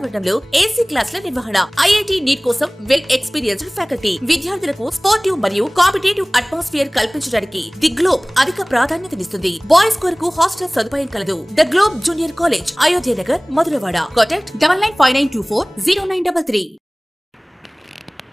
వాతావరణంలో ఏసీ క్లాసుల నిర్వహణ ఐఐటి నీట్ కోసం వెల్ ఎక్స్పీరియన్స్డ్ ఫ్యాకల్టీ విద్యార్థులకు స్పోర్టివ్ మరియు కాంపిటేటివ్ అట్మాస్ఫియర్ కల్పించడానికి ది గ్లోబ్ అధిక ప్రాధాన్యతనిస్తుంది బాయ్స్ కొరకు హాస్టల్ సదుపాయం కలదు. The Globe junior college Ayodhya Nagar Madhurawada. Contact double nine five nine two four zero nine double three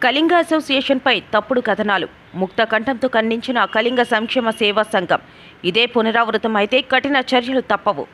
Kalinga అసోసియేషన్పై తప్పుడు కథనాలు. ముక్త కంఠంతో ఖండించిన కళింగ సంక్షేమ సేవా సంఘం. ఇదే పునరావృతం అయితే కఠిన చర్యలు తప్పవు.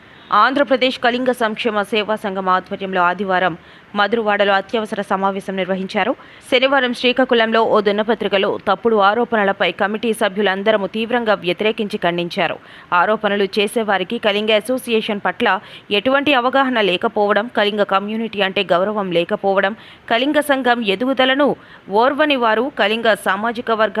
ఆంధ్రప్రదేశ్ కళింగ సంక్షేమ సేవా సంఘం ఆధ్వర్యంలో ఆదివారం మధురవాడలో అత్యవసర సమావేశం నిర్వహించారు. శనివారం శ్రీకాకుళంలో ఓ దినపత్రికలో తప్పుడు ఆరోపణలపై కమిటీ సభ్యులందరము తీవ్రంగా వ్యతిరేకించి ఖండించారు. ఆరోపణలు చేసేవారికి కళింగ అసోసియేషన్ పట్ల ఎటువంటి అవగాహన లేకపోవడం కళింగ కమ్యూనిటీ అంటే గౌరవం లేకపోవడం కళింగ సంఘం ఎదుగుదలను ఓర్వని వారు కళింగ సామాజిక వర్గ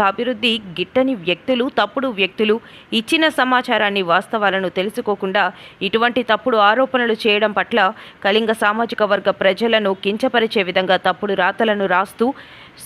అభివృద్ధి గిట్టని వ్యక్తులు తప్పుడు వ్యక్తులు ఇచ్చిన సమాచారాన్ని వాస్తవాలను తెలుసుకోకుండా ఇటువంటి తప్పుడు ఆరోపణలు చేయడం పట్ల కళింగ సామాజిక వర్గ వ్యక్తులను కించపరిచే విధంగా తప్పుడు రాతలను రాస్తూ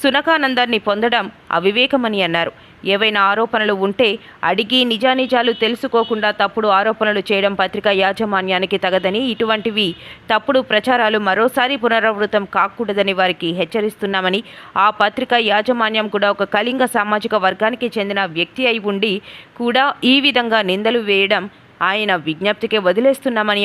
సునకానందాన్ని పొందడం అవివేకమని అన్నారు. ఏవైనా ఆరోపణలు ఉంటే అడిగి నిజానిజాలు తెలుసుకోకుండా తప్పుడు ఆరోపణలు చేయడం పత్రికా యాజమాన్యానికి తగదని ఇటువంటివి తప్పుడు ప్రచారాలు మరోసారి పునరావృతం కాకూడదని వారికి హెచ్చరిస్తున్నామని ఆ పత్రికా యాజమాన్యం కూడా ఒక కళింగ సామాజిక వర్గానికి చెందిన వ్యక్తి అయి ఉండి కూడా ఈ విధంగా నిందలు వేయడం ఆయన విజ్ఞప్తికే వదిలేస్తున్నామని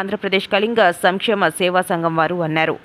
ఆంధ్రప్రదేశ్ కళింగ సంక్షేమ సేవా సంఘం వారు అన్నారు.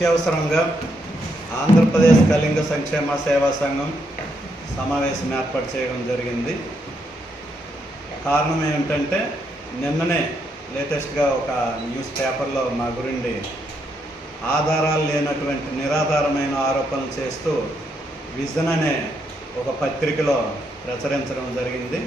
అత్యవసరంగా ఆంధ్రప్రదేశ్ కళింగ సంక్షేమ సేవా సంఘం సమావేశం ఏర్పాటు చేయడం జరిగింది. కారణం ఏమిటంటే నిన్ననే లేటెస్ట్గా ఒక న్యూస్ పేపర్లో మా గురించి ఆధారాలు లేనటువంటి నిరాధారమైన ఆరోపణలు చేస్తూ విజన్ అనే ఒక పత్రికలో ప్రచురించడం జరిగింది.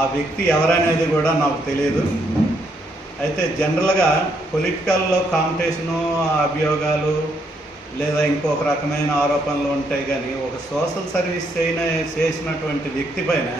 ఆ వ్యక్తి ఎవరనేది కూడా నాకు తెలియదు. అయితే జనరల్గా పొలిటికల్లో కాంపిటీషను అభియోగాలు లేదా ఇంకొక రకమైన ఆరోపణలు ఉంటాయి కానీ ఒక సోషల్ సర్వీస్ అయిన చేసినటువంటి వ్యక్తి పైన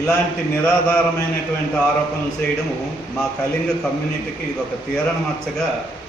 ఇలాంటి నిరాధారమైనటువంటి ఆరోపణలు చేయడము మా కళింగ కమ్యూనిటీకి ఇది ఒక తీరణ మచ్చగా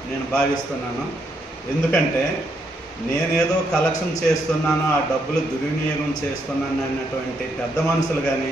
నేను భావిస్తున్నాను. ఎందుకంటే నేనేదో కలెక్షన్ చేస్తున్నాను ఆ డబ్బులు దుర్వినియోగం చేస్తున్నాను అన్నటువంటి పెద్ద మనుషులు కానీ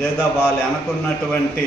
లేదా వాళ్ళు అనుకున్నటువంటి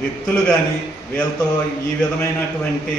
వ్యక్తులు కానీ వీళ్ళతో ఈ విధమైనటువంటి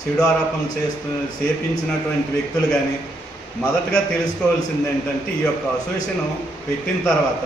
చెడు ఆరోపణలు చేస్తూ చేపించినటువంటి వ్యక్తులు కానీ మొదటగా తెలుసుకోవాల్సింది ఏంటంటే ఈ యొక్క అసోసియేషన్ పెట్టిన తర్వాత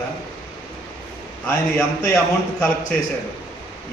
ఆయన ఎంత అమౌంట్ కలెక్ట్ చేశాడు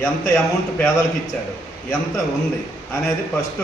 ఎంత అమౌంట్ పేదలకు ఇచ్చాడు ఎంత ఉంది అనేది ఫస్ట్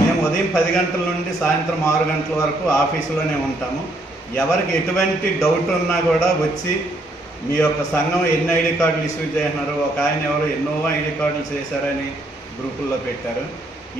మేము ఉదయం పది గంటల నుండి సాయంత్రం ఆరు గంటల వరకు ఆఫీసులోనే ఉంటాము. ఎవరికి ఎటువంటి డౌట్ ఉన్నా కూడా వచ్చి మీ యొక్క సంఘం ఎన్ని ఐడి కార్డులు ఇష్యూ చేస్తున్నారు ఒక ఆయన ఎవరు ఎన్నో ఐడి కార్డులు చేశారని గ్రూపుల్లో పెట్టారు.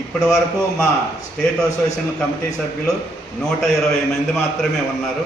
ఇప్పటి వరకు మా స్టేట్ అసోసియేషన్ కమిటీ సభ్యులు నూట ఇరవై మంది మాత్రమే ఉన్నారు.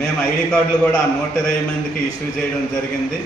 మేము ఐడి కార్డులు కూడా ఆ నూట ఇరవై మందికి ఇష్యూ చేయడం జరిగింది.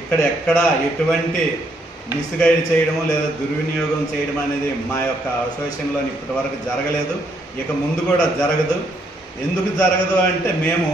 ఇక్కడ ఎక్కడ ఎటువంటి మిస్గైడ్ చేయడము లేదా దుర్వినియోగం చేయడం అనేది మా యొక్క అసోసియేషన్లో ఇప్పటివరకు జరగలేదు. ఇక ముందు కూడా జరగదు. ఎందుకు జరగదు అంటే మేము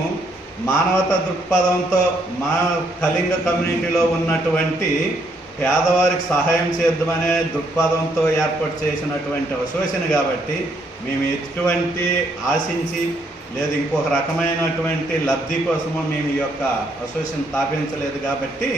మానవత దృక్పథంతో మా కళింగ కమ్యూనిటీలో ఉన్నటువంటి పేదవారికి సహాయం చేద్దామనే దృక్పథంతో ఏర్పాటు చేసినటువంటి అసోసియేషన్ కాబట్టి మేము ఎటువంటి ఆశించి లేదు ఇంకొక రకమైనటువంటి లబ్ధి కోసమో మేము ఈ యొక్క అసోసియేషన్ స్థాపించలేదు కాబట్టి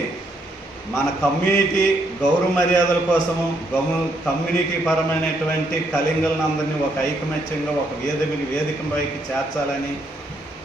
మన కమ్యూనిటీ గౌరవ మర్యాదల కోసము గము కమ్యూనిటీ పరమైనటువంటి కలింగలందరినీ ఒక ఐకమత్యంగా ఒక వేదిక వేదికపైకి చేర్చాలని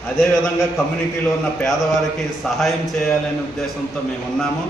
అదేవిధంగా కమ్యూనిటీలో ఉన్న పేదవారికి సహాయం చేయాలనే ఉద్దేశంతో మేము ఉన్నాము.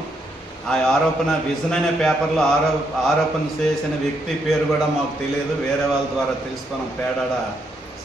ఆ ఆరోపణ విజన్ అనే పేపర్లో ఆరో ఆరోపణ చేసిన వ్యక్తి పేరు కూడా మాకు తెలియదు. వేరే వాళ్ళ ద్వారా తెలుసుకున్నాం. పేడాడ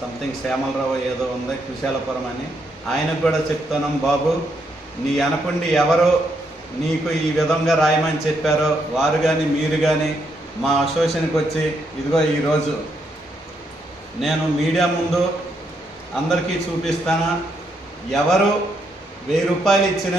సంథింగ్ శ్యామలరావు ఏదో ఉంది కుశాలపురం అని. ఆయనకు కూడా చెప్తున్నాం బాబు నీ అనకుండి ఎవరో నీకు ఈ విధంగా రాయమని చెప్పారో వారు కానీ మీరు కానీ మా అసోసియేషన్కి వచ్చి ఇదిగో ఈరోజు నేను మీడియా ముందు అందరికీ చూపిస్తాను? ఎవరు వెయ్యి రూపాయలు ఇచ్చిన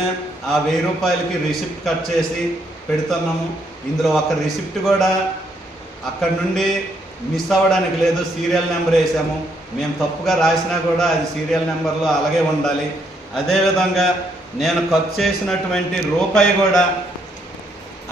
ఆ వెయ్యి రూపాయలకి రిసిప్ట్ కట్ చేసి పెడుతున్నాము ఇందులో ఒక రిసిప్ట్ కూడా అక్కడ నుండి మిస్ అవ్వడానికి లేదు. సీరియల్ నెంబర్ వేసాము. మేము తప్పుగా రాసినా కూడా అది సీరియల్ నెంబర్లో అలాగే ఉండాలి. అదేవిధంగా నేను ఖర్చు చేసినటువంటి రూపాయి కూడా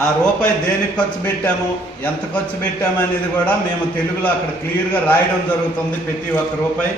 ఆ రూపాయి దేనికి ఖర్చు పెట్టాము? ఎంత ఖర్చు పెట్టాము అనేది కూడా మేము తెలుగులో అక్కడ క్లియర్గా రాయడం జరుగుతుంది ప్రతి ఒక్క రూపాయి.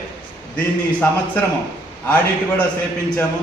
దీన్ని సంవత్సరము ఆడిట్ కూడా చేపించాము.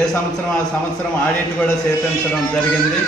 ఏ సంవత్సరం ఆ సంవత్సరం ఆడిట్ కూడా చేపించడం జరిగింది.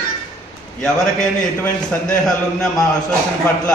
ఎవరికైనా ఎటువంటి సందేహాలు ఉన్నా మా అసోసియేషన్ పట్ల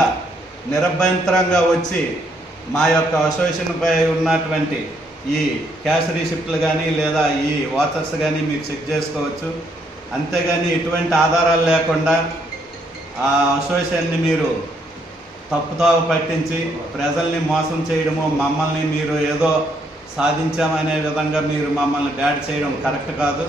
నిరభ్యంతరంగా వచ్చి మా యొక్క అసోసియేషన్పై ఉన్నటువంటి ఈ క్యాష్ రిసిప్ట్లు కానీ లేదా ఈ వాచర్స్ కానీ మీరు చెక్ చేసుకోవచ్చు. అంతేగాని ఎటువంటి ఆధారాలు లేకుండా ఆ అసోసియేషన్ని మీరు తప్పుదోవ పట్టించి ప్రజల్ని మోసం చేయడము మమ్మల్ని మీరు ఏదో సాధించామనే విధంగా మీరు మమ్మల్ని బ్యాడ్ చేయడం కరెక్ట్ కాదు.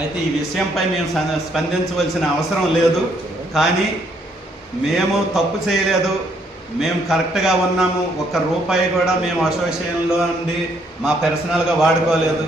అయితే ఈ విషయంపై మేము స్పందించవలసిన అవసరం లేదు. కానీ మేము తప్పు చేయలేదు. మేము కరెక్ట్గా ఉన్నాము. ఒక్క రూపాయి కూడా మేము అసోసియేషన్లో నుండి మా పర్సనల్గా వాడుకోలేదు.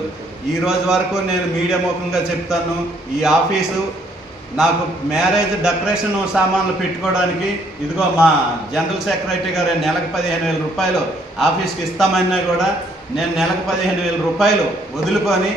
ఈ రోజు వరకు నేను మీడియా ముఖంగా చెప్తాను ఈ ఆఫీసు నాకు మ్యారేజ్ డెకరేషన్ సామాన్లు పెట్టుకోవడానికి ఇదిగో మా జనరల్ సెక్రటరీ గారు నెలకు పదిహేను వేల రూపాయలు ఆఫీస్కి ఇస్తామన్నా కూడా నేను నెలకు పదిహేను వేల రూపాయలు వదులుకొని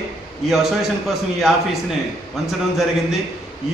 ఈ అసోసియేషన్ కోసం ఈ ఆఫీస్ని ఉంచడం జరిగింది.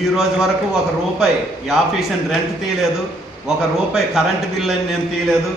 ఈ రోజు వరకు ఒక రూపాయి ఈ ఆఫీస్ని రెంట్ తీయలేదు. ఒక రూపాయి కరెంటు బిల్ అని నేను తీయలేదు.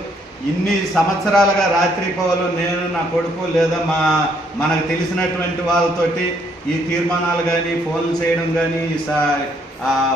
ఇన్ని సంవత్సరాలుగా రాత్రిపోలు నేను నా కొడుకు లేదా మా మనకు తెలిసినటువంటి వాళ్ళతోటి ఈ తీర్మానాలు కానీ ఫోన్లు చేయడం కానీ సా-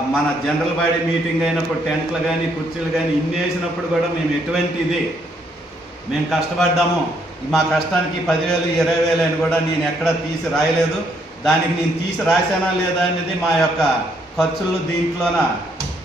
మన జనరల్ బాడీ మీటింగ్ అయినప్పుడు టెంట్లు కానీ కుర్చీలు కానీ ఇన్ని వేసినప్పుడు కూడా మేము ఎటువంటి ఇది మేము కష్టపడ్డాము. మా కష్టానికి పదివేలు ఇరవై వేలు అని కూడా నేను ఎక్కడ తీసి రాయలేదు. దానికి నేను తీసి రాశానా లేదా అనేది మా యొక్క ఖర్చులు దీంట్లోన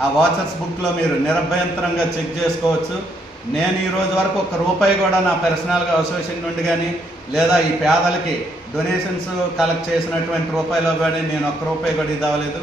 ఆ వాచర్స్ బుక్లో మీరు నిరభ్యంతరంగా చెక్ చేసుకోవచ్చు. నేను ఈ రోజు వరకు ఒక్క రూపాయి కూడా నా పర్సనల్గా అసోసియేషన్ నుండి కానీ లేదా ఈ పేదలకి డొనేషన్స్ కలెక్ట్ చేసినటువంటి రూపాయలు కానీ నేను ఒక్క రూపాయి కూడా ఇది అవ్వలేదు.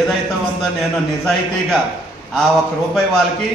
ఏదైతే ఉందో నేను నిజాయితీగా ఆ ఒక్క రూపాయి వాళ్ళకి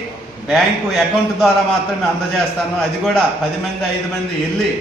బ్యాంకు అకౌంట్ ద్వారా మాత్రమే అందజేస్తాను. అది కూడా పది మంది ఐదు మంది వెళ్ళి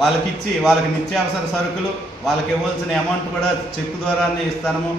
వాళ్ళకి ఇచ్చి వాళ్ళకి నిత్యావసర సరుకులు వాళ్ళకి ఇవ్వాల్సిన అమౌంట్ కూడా చెక్ ద్వారానే ఇస్తాము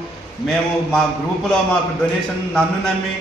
మేము మా గ్రూపులో మాకు డొనేషన్ నన్ను నమ్మి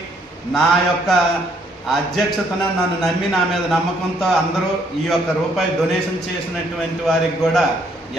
నా యొక్క అధ్యక్షతన నన్ను నమ్మి నా మీద నమ్మకంతో అందరూ ఈ యొక్క రూపాయి డొనేషన్ చేసినటువంటి వారికి కూడా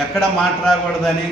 ఎక్కడ మాట రాకూడదని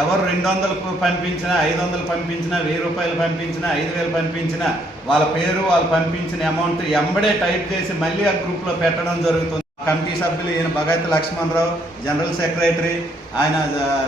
ఎవరు రెండు వందలు పంపించినా ఐదు వందలు పంపించినా వెయ్యి రూపాయలు పంపించినా ఐదు వేలు పంపించినా వాళ్ళ పేరు వాళ్ళు పంపించిన అమౌంట్ ఎంబడే టైప్ చేసి మళ్ళీ ఆ గ్రూప్లో పెట్టడం జరుగుతుంది. కమిటీ సభ్యులు ఈయన భగత్ లక్ష్మణరావు జనరల్ సెక్రటరీ ఆయన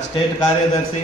స్టేట్ కార్యదర్శి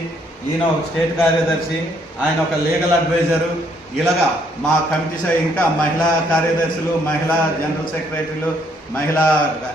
ఈయన ఒక స్టేట్ కార్యదర్శి ఆయన ఒక లీగల్ అడ్వైజరు. ఇలాగా మా కమిటీ ఇంకా మహిళా కార్యదర్శులు మహిళా జనరల్ సెక్రటరీలు మహిళా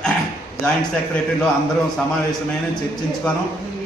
జాయింట్ సెక్రటరీలు అందరం సమావేశమైన చర్చించుకోను.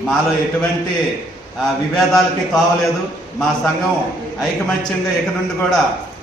మాలో ఎటువంటి విభేదాలకి తావలేదు. మా సంఘం ఐకమత్యంగా ఇక నుండి కూడా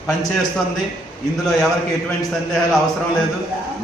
పనిచేస్తుంది. ఇందులో ఎవరికి ఎటువంటి సందేహాలు అవసరం లేదు.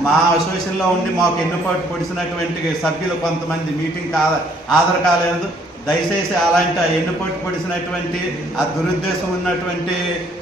మా అసోసియేషన్లో ఉండి మాకు ఎన్నుపాటు పొడిచినటువంటి సభ్యులు కొంతమంది మీటింగ్ కా హాజరు కాలేదు. దయచేసి అలాంటి ఎన్నుపాటు పొడిసినటువంటి పొడిచినటువంటి ఆ దురుద్దేశం ఉన్నటువంటి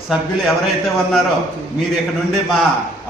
సభ్యులు ఎవరైతే ఉన్నారో మీరు ఇక్కడ నుండి మా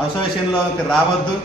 అసోసియేషన్లోకి రావద్దు.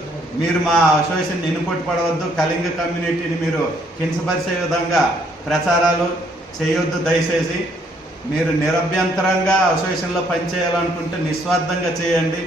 మీరు మా అసోసియేషన్ ఎన్నుపాటు పడవద్దు. కళింగ కమ్యూనిటీని మీరు కించపరిచే విధంగా ప్రచారాలు చేయొద్దు దయచేసి. మీరు నిరభ్యంతరంగా అసోసియేషన్లో పనిచేయాలనుకుంటే నిస్వార్థంగా చేయండి.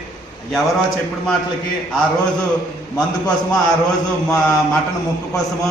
ఎవరో చెప్పుడు మాటలకి ఆ రోజు మందు కోసమో ఆ రోజు మా మటన్ ముక్కు కోసమో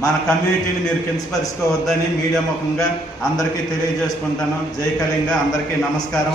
మన కమ్యూనిటీని మీరు కించపరుచుకోవద్దని మీడియా ముఖంగా అందరికీ తెలియజేసుకుంటాను. జై కళింగ అందరికీ నమస్కారం.